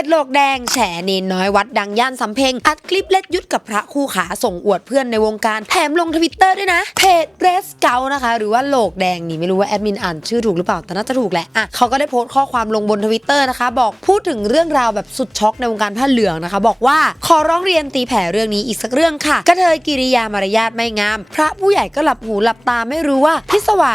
จโลกแดงแฉเนนน้อยวัดดังย่านสำเพ็งอัดคลิปเล็ดยุดกับพระคู่ขาส่งอวดเพื่อนในวงการแถมลงทวิตเตอร์ด้วยนะเพจเรสเกล นะคะ หรือว่าโลกแดงนี่ไม่รู้ว่าแอดมินอ่านชื่อถูกหรือเปล่าแต่น่าจะถูกแหละอะเขาก็ได้โพสต์ข้อความลงบนทวิตเตอร์นะคะ บอกพูดถึงเรื่องราวแบบสุดช็อกในวงการผ้าเหลืองนะคะ บอกว่าขอร้องเรียนตีแผ่เรื่องนี้อีกสักเรื่องค่ะกระเทยกิริยามารยาทไม่งาม พระผู้ใหญ่ก็หลับหูหลับตาไม่รู้ว่าพิศวา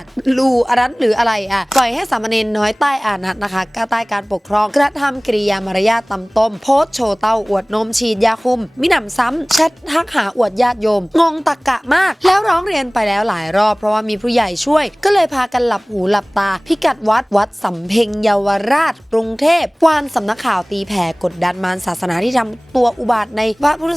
สลูอรันหรืออะไรอะปล่อยให้สามเณรน้อยใต้อานัตนะคะก็ใต้การปกครองกระทำกิริยามารยาทตำต้มโพสต์โชว์เต้าอวดนมฉีดยาคุม มิหนำซ้ำแชททักหาอวดญาติโยมงงตะกะมาก แล้วร้องเรียนไปแล้วหลายรอบเพราะว่ามีผู้ใหญ่ช่วย ก็เลยพากันหลับหูหลับตา พิกัดวัดวัดสำเพ็งเยาวราชกรุงเทพวานสำนักข่าวตีแผ่กดดันมารศาสนาที่ทำตัวอุบาทในพระพุทธ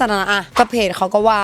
ศาสนาอะกระเพจเขาก็ว่า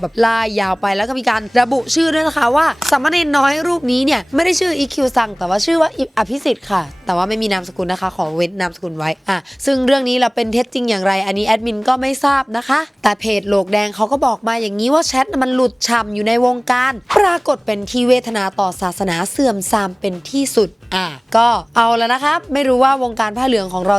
แบบล่ายยาวไปแล้วก็มีการระบุชื่อด้วยนะคะว่าสามเณรน้อยรูปนี้เนี่ยไม่ได้ชื่ออีคิวซังแต่ว่าชื่อว่าอภิสิทธิ์ค่ะ แต่ว่าไม่มีนามสกุลนะคะ ขอเว้นนามสกุลไว้อะซึ่งเรื่องนี้เราเป็นเท็จจริงอย่างไร อันนี้แอดมินก็ไม่ทราบนะคะ แต่เพจโลกแดงเขาก็บอกมาอย่างนี้ว่าแชทมันหลุดฉ่ำอยู่ในวงการ ปรากฏเป็นที่เวทนาต่อศาสนาเสื่อมทรามเป็นที่สุดอะก็เอาแล้วนะครับ ไม่รู้ว่าวงการผ้าเหลืองของเรา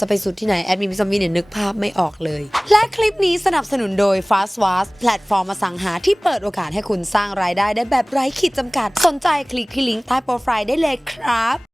จะไปสุดที่ไหน แอดมินพิซมมี่เนี่ยนึกภาพไม่ออกเลย และคลิปนี้สนับสนุนโดย Fast w a s แพลตฟอร์มอสังหาที่เปิดโอกาสให้คุณสร้างรายได้ได้แบบไร้ขีดจำกัดสนใจคลิกที่ลิงก์ใต้โปรไฟล์ได้เลยครับ